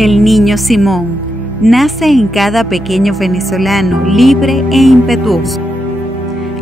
El niño Simón nace en cada pequeño venezolano libre e impetuoso.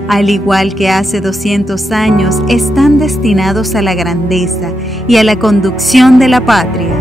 Al igual que hace 200 años, están destinados a la grandeza y a la conducción de la patria.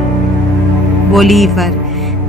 Bolívar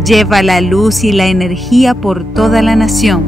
lleva la luz y la energía por toda la nación.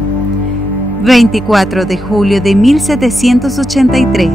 24 de julio de 1783,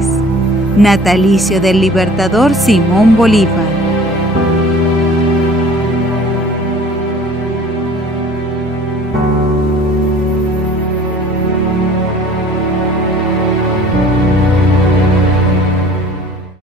natalicio del libertador Simón Bolívar.